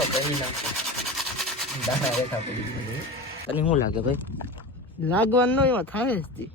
આખો કરી નાખો દાણા રેખા પડી તને શું લાગે ભાઈ લાગવાનું એમાં થાય જ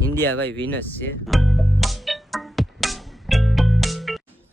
ઇન્ડિયા ભાઈ વિનસ છે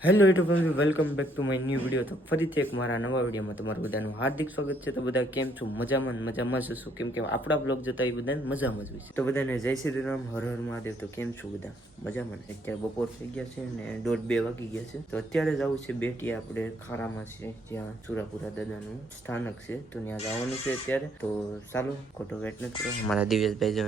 hello YouTube family welcome back to my new video તો ફરીથી એક મારા નવા વિડીયોમાં તમારું બધાનું હાર્દિક સ્વાગત છે. તો બધા કેમ છો? મજામાં મજામાં જશો હશો કેમ કે આપણા બ્લોગ જતા એ બધાને મજામાં જ હોય છે. તો બધાને જય શ્રી રામ, હર હર મહાદેવ. તો કેમ છો બધા? મજામાં અત્યારે બપોર થઈ ગયા છે ને દોઢ બે વાગી ગયા છે. તો અત્યારે જવું છે બેટી આપણે ખારામાં છે, જ્યાં સુરાપુરા દાદાનું સ્થાનક છે. તો ત્યાં જવાનું છે અત્યારે. તો ચાલો, ખોટો વેટ નથી કરો. મારા દિવ્યેશભાઈ જો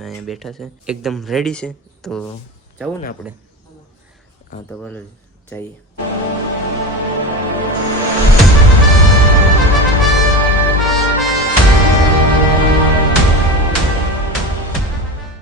અહીંયા બેઠા છે, એકદમ રેડી છે. તો જવું ને આપણે. હા, તો ભલે જઈએ.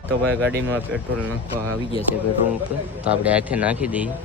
તો ભાઈ ગાડીમાં પેટ્રોલ નાખવા આવી ગયા છે પેટ્રોલ ઉપર. તો આપણે હાથે નાખી દઈએ.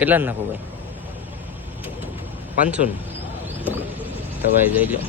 કેટલા નાખો ભાઈ? પાંચસો ને? તો ભાઈ જોઈ લો.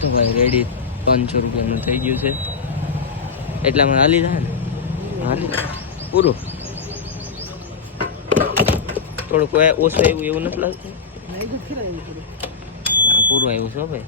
તો ભાઈ રેડી પાંચસો રૂપિયાનું થઈ ગયું છે. એટલામાં હાલી જાય ને? હાલી પૂરું. થોડુંક ઓછું આવ્યું એવું નથી લાગતું? પૂરું આવ્યું છે ભાઈ.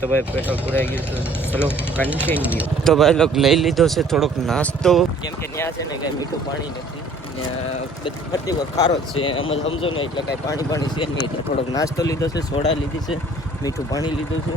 તો ભાઈ પેટ્રોલ પુરાઈ ગયું છે. ચલો કન્ટિન્યુ તો ભાઈ લોકો લઈ લીધો છે થોડોક નાસ્તો. કેમ કે ત્યાં છે ને કાંઈ મીઠું પાણી નથી. ત્યાં બધી, ફરતી વખત ખારો જ છે. એમ જ સમજો ને, એટલે કાંઈ પાણી પાણી છે નહીં. એટલે થોડોક નાસ્તો લીધો છે, સોડા લીધી છે, મીઠું પાણી લીધું છે.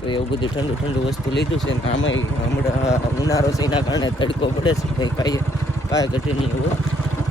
તો એવું બધું ઠંડુ ઠંડુ વસ્તુ લીધું છે ને આમાં હમણાં ઉનાળો છે, એના કારણે તડકો પડે છે ભાઈ કાંઈ કાંઈ ઘટે નહીં એવું.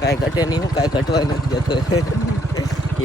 કાંઈ ઘટે નહીં હું કાંઈ ઘટવા નથી જતો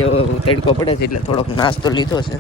એવો તડકો પડે છે, એટલે થોડોક નાસ્તો લીધો છે.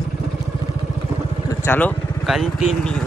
ચાલો કન્ટિન્યુ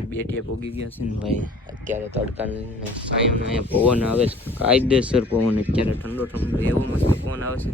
જો બેટીએ પોગી ગયા છે ને ભાઈ અત્યારે તડકાને સાયનો અહીંયા પવન આવે છે. કાયદેસર પવન અત્યારે ઠંડો ઠંડો એવો મસ્ત પવન આવે છે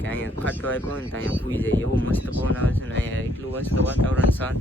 કે અહીંયા ખાટો આપ્યો હોય ને તો અહીંયા ભૂઈ જાય. એવો મસ્ત પવન આવે છે ને અહીંયા એટલું મસ્ત વાતાવરણ શાંત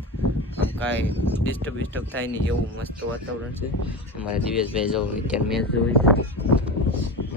આમ કાંઈ ડિસ્ટર્બ બિસ્ટર્બ થાય નહીં એવું મસ્ત વાતાવરણ છે. અમારા દિવેશભાઈ જવું અત્યારે મેચ જોઈ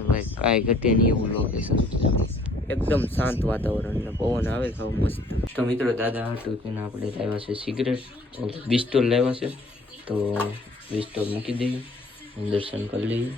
ભાઈ કાંઈ ઘટે નહીં એવું લોકેશન એકદમ શાંત વાતાવરણ ને પવન આવે છે મસ્ત. તો મિત્રો, દાદા હતું કે આપણે લાવ્યા છે સિગરેટ. બિસ્ટોલ લાવ્યા છે. તો બિસ્ટોલ મૂકી દઈએ દર્શન કરી લઈએ.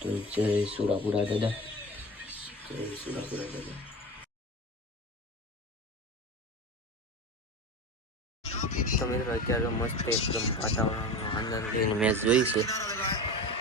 તો જય સુરાપુરા દાદા. જય સુરાપુરા દાદા. તમે અત્યારે તો મસ્ત એકદમ વાતાવરણનો આનંદ લઈને મેચ જોઈ છે.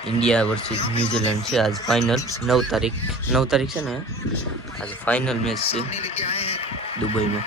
ઇન્ડિયા વર્સિસ ન્યુઝીલેન્ડ છે. આજ ફાઇનલ નવ તારીખ. નવ તારીખ છે ને? આજ ફાઇનલ મેચ છે દુબઈમાં.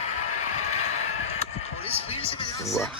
વાહ.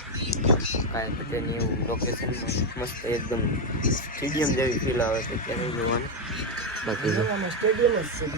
કાંઈ નહીં એવું. લોકેશન મસ્ત એકદમ સ્ટેડિયમ જેવી ફીલ આવે છે ત્યારે જોવાનું. બાકી.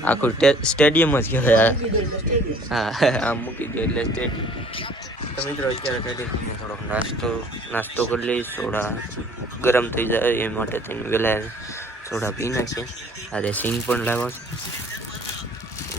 આખું સ્ટેડિયમ જ કહેવાય. હા, આમ મૂકી દો એટલે સ્ટેડિયમ તો મિત્રો, અત્યારે થોડોક નાસ્તો નાસ્તો કરી લઈશ. સોડા ગરમ થઈ જાય એ માટે થઈને વહેલા સોડા પી નાખીએ. અરે સિંગ પણ લાવો છે.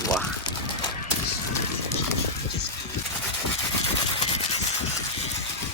વાહ.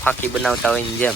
ફાકી બનાવતા હોય ને જેમ.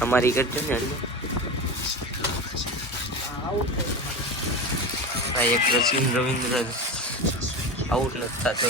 અમારી કરજો ને ભાઈ એક રસીન રવિન્દ્ર આઉટ નથી થતો.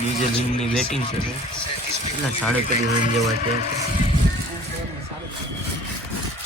ન્યુઝીલેન્ડની બેટિંગ છે ભાઈ કેટલા સાડત્રીસ રન જેવા છે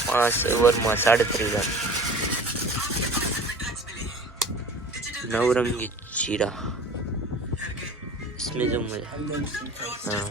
પાંચ ઓવરમાં સાડત્રીસ રન નવરંગી ચીરા इसमें जो मजा हाँ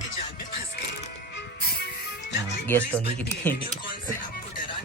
हाँ गैस तो निकली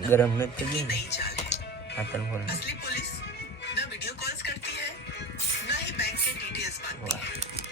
गरम में तो नहीं हाँ तर बोल વાહ.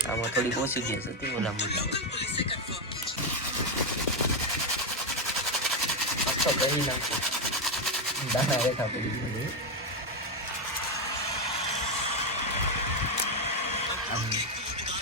આમાં થોડી ઓછી ગેસ હતી ઓલા મોટા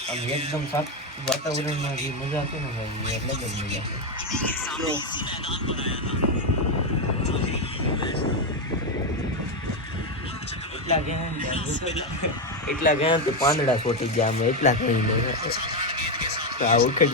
આમ એકદમ સાફ વાતાવરણમાં જે મજા છે ને ભાઈ એ જ મજા એટલા ગયા એટલા ગયા તો પાંદડા છોટી ગયા અમે, એટલા કહી લે તો આ વખત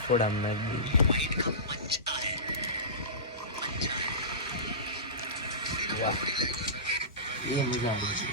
થોડા નાખી દઈએ વાહ એ મજા આવે છે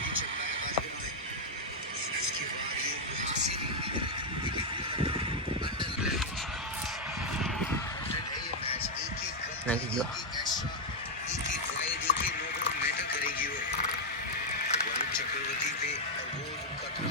નાખી દો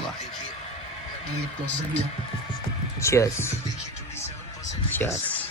વાહ Cheers. Cheers.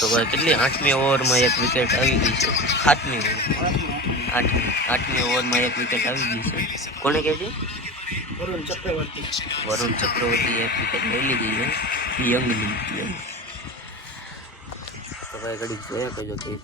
તો ભાઈ કેટલી આઠમી ઓવરમાં એક વિકેટ આવી ગઈ છે? સાતમી આઠમી આઠમી ઓવરમાં એક વિકેટ આવી ગઈ છે. કોને કહે છે? વરુણ ચક્રવર્તી. વરુણ ચક્રવર્તી એક વિકેટ લઈ લીધી છે. યંગ યંગ તો ભાઈ જોયા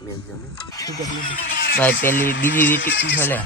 મેચ જમે ભાઈ પેલી બીજી વિકેટ ભલે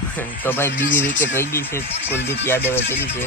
તો ભાઈ બીજી વિકેટ વહી ગઈ છે. કુલદીપ યાદવે કરી છે.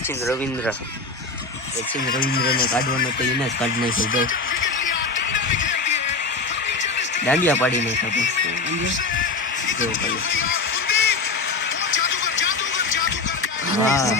સચિન રવિન્દ્ર. સચિન રવિન્દ્રને કાઢવાનો તો એને જ કાઢી નાખ્યો ભાઈ. દાંડિયા પાડી નાખ્યા પણ જો ભાઈ હા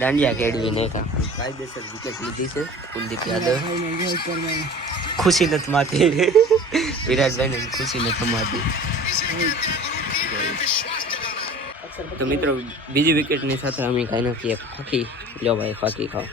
દાંડિયા કેળવી નાખ્યા કાયદેસર વિકેટ લીધી છે કુલદીપ યાદવ ખુશી નથી માથી વિરાટભાઈને ખુશી નથી માથી તો મિત્રો બીજી વિકેટની સાથે અમે ખાઈ નાખીએ ફાકી લો ભાઈ ફાકી ખાઓ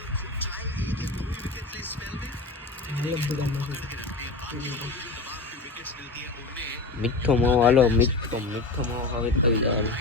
મીઠો માવો, હાલો, મીઠો મીઠો માવો હવે થઈ જવાનો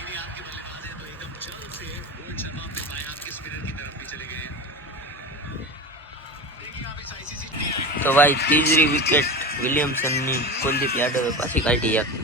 તો ભાઈ, ત્રીજી વિકેટ વિલિયમસનની કુલદીપ યાદવે પાછી કાઢી આપી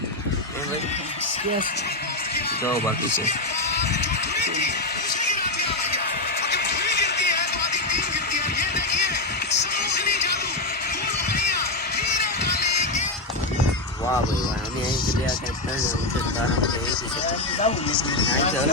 જો બાકી છે. વાહ ભાઈ વાહ અમે અહીંથી ગયા ત્યાં ત્રણ વિકેટ તારા માટે એસી છે. અહીંથી.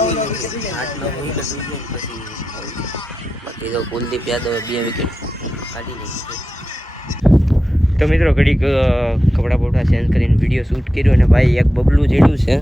આઠ નવ વિકેટ ને પછી બાકી તો કુલદીપ યાદવે બે વિકેટ કાઢી નાખી તો મિત્રો ઘડીક કપડાં બપડા ચેન્જ કરીને વીડિયો શૂટ કર્યો અને ભાઈ એક બબલું જેડ્યું છે.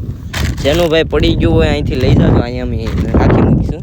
જેનું ભાઈ પડી ગયું હોય અહીંથી લઈ જાજો અહીંયા અમે રાખી મૂકીશું.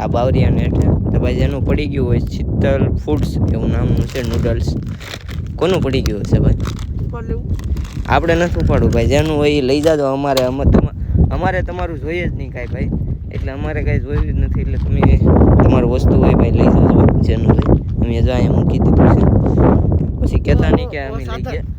આ બાવરિયા નેટ તો ભાઈ જેનું પડી ગયું હોય શીતલ ફૂડ્સ એવું નામનું છે નૂડલ્સ કોનું પડી ગયું હશે ભાઈ? આપણે નથી ઉપાડવું ભાઈ જેનું હોય એ લઈ જાજો અમારે અમે તમા- અમારે તમારું જોઈએ જ નહીં કાંઈ ભાઈ એટલે અમારે કાંઈ જોયું જ નથી એટલે તમે તમારું વસ્તુ હોય ભાઈ લઈ જાજો જેનું હોય અમે જો અહીંયા મૂકી દીધું છે પછી કહેતા નહીં કે वो- वो અમે લઈ साथ- ગયા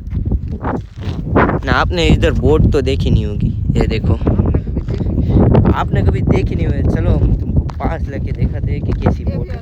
ना आपने इधर बोर्ड तो देखी नहीं होगी ये देखो आपने कभी देखी नहीं होगी चलो हम तुमको पास लेके दिखाते हैं कि कैसी बोट है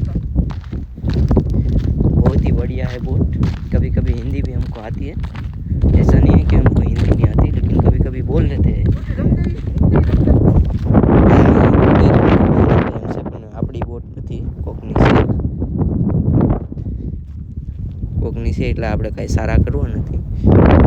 बहुत ही बढ़िया है बोट कभी कभी हिंदी भी हमको आती है ऐसा नहीं है कि हमको हिंदी नहीं आती लेकिन कभी कभी बोल लेते हैं हमसे પણ આપણી બોટ નથી કોકની છે કોકની છે એટલે આપણે કાંઈ સારા કરવા નથી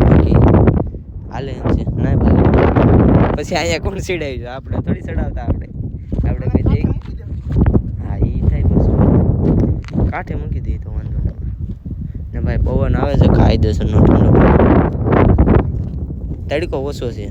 બાકી હાલે એમ છે ના ભાઈ પછી અહીંયા કોણ સીડાવી છે આપણે થોડી ચડાવતા આપણે આપણે કઈ જઈ હા એ થાય બસ કાંઠે મૂકી દઈએ તો વાંધો ના આવે. ને ભાઈ પવન આવે છે કાયદેસરનો ઠંડો તડકો ઓછો છે.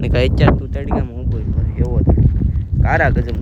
ને કાંઈ અત્યારે તું તડકામાં ઊભો એવો તડકો. કારા ગજબ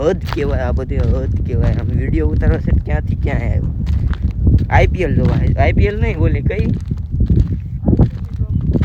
હદ કહેવાય આ બધી, હદ કહેવાય. આમ વીડિયો ઉતારવા છે ક્યાંથી ક્યાં આવ્યો? આઈપીએલ જોવા આઈપીએલ નહીં બોલી કઈ?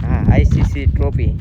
હા, આઈસીસી ટ્રોફી.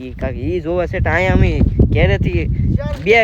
એ કાંક એ જોવા છે અહીંયા અમે ક્યારેથી બે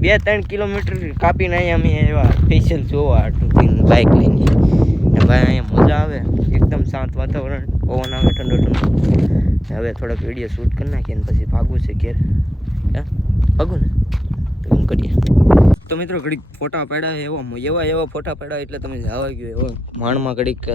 બે, ત્રણ કિલોમીટર કાપીને અહીંયા અમે એવા પેશન્ટ જોવા બાઇક લઈને. ભાઈ, અહીંયા મજા આવે. એકદમ શાંત વાતાવરણ, પવન આવે, ઠંડો ઠંડો. હવે થોડાક વીડિયો શૂટ કરી નાખીએ ને પછી ભાગવું છે ઘેર. હે? ભાગું ને? તો એમ કરીએ. તો મિત્રો ઘડીક ફોટા પાડ્યા એવો એવા એવા ફોટા પાડ્યા એટલે તમે જવા ગયો. એવો વાણમાં ઘડીક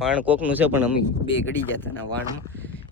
વાણ કોકનું છે, પણ અમે બે ઘડી જતા ના વાણમાં.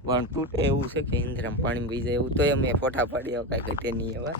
વાણ તૂટે એવું છે કે ઇન્દ્રામ પાણી પી જાય એવું તોય અમે ફોટા પાડ્યા કાંઈ ઘટે નહીં એવા.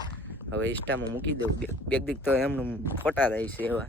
હવે ઇન્સ્ટામાં મૂકી દઉં. બે બે દીક તો એમનું ફોટા થાય છે એવા.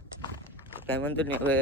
કાંઈ વાંધો નહીં. હવે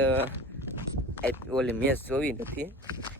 ઓલી મેચ જોવી નથી.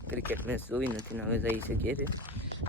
ક્રિકેટ મેચ જોવી નથી ને હવે જઈ શકીએ છીએ.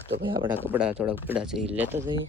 તો ભાઈ આપણા કપડાં થોડાક પડ્યા છે એ લેતા જઈએ.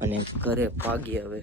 અને ઘરે ભાગીએ હવે.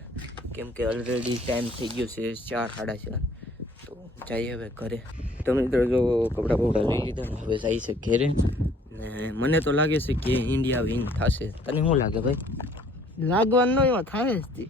કેમ કે ઓલરેડી ટાઈમ થઈ ગયો છે ચાર સાડા ચાર. તો જઈએ હવે ઘરે. તો મિત્રો જો કપડાં બપડા લઈ લીધા ને હવે જઈ છે ઘેરે ને મને તો લાગે છે કે ઇન્ડિયા વિન થશે. તને શું લાગે ભાઈ? લાગવાનું એમાં થાય જ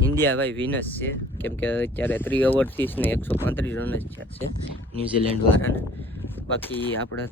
ઇન્ડિયા ભાઈ વિનસ છે. કેમ કે અત્યારે ત્રી ઓવરથી ને એકસો પાંત્રીસ રન જ થયા છે ન્યૂઝીલેન્ડ વાળાને. બાકી આપણે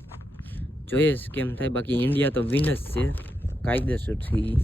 જોઈએ છે કેમ થાય. બાકી ઇન્ડિયા તો વિનસ છે. કાયદેસરથી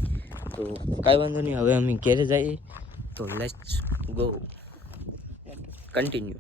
તો કાંઈ વાંધો નહીં. હવે અમે ઘેરે જઈએ. તો લેટ્સ ગો કન્ટિન્યુ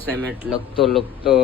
અસાઇનમેન્ટ લખતો લખતો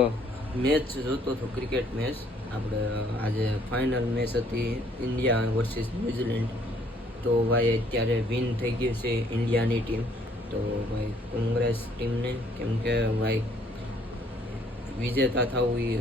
મેચ જોતો હતો ક્રિકેટ મેચ આપણે આજે ફાઇનલ મેચ હતી ઇન્ડિયા વર્સિસ ન્યૂઝીલેન્ડ તો ભાઈ અત્યારે વિન થઈ ગઈ છે ઇન્ડિયાની ટીમ તો ભાઈ કોંગ્રેસ ટીમને કેમ કે ભાઈ વિજેતા થવું એ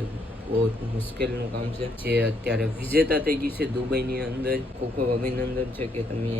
બહુ મુશ્કેલનું કામ છે. જે અત્યારે વિજેતા થઈ ગઈ છે દુબઈની અંદર. ખૂબ ખૂબ અભિનંદન છે કે તમે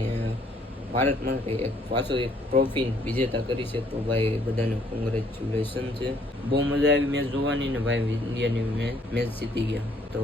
ભારતમાં એક પાછો એક ટ્રોફી વિજેતા કરી છે તો ભાઈ બધાને કોંગ્રેચ્યુલેશન છે. બહુ મજા આવી મેચ જોવાની ને ભાઈ ઇન્ડિયાની મેચ જીતી ગયા. તો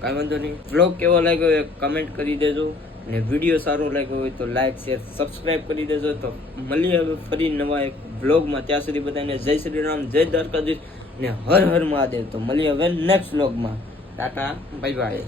કાંઈ વાંધો નહીં. વ્લોગ કેવો લાગ્યો એ કમેન્ટ કરી દેજો અને વીડિયો સારો લાગ્યો હોય તો લાઈક શેર સબસ્ક્રાઈબ કરી દેજો. તો મળીએ હવે ફરી નવા એક બ્લોગમાં ત્યાં સુધી બધાને જય શ્રી રામ, જય દ્વારકાધીશ ને હર હર મહાદેવ. તો મળીએ હવે નેક્સ્ટ વ્લોગમાં ટાટા બાય બાય.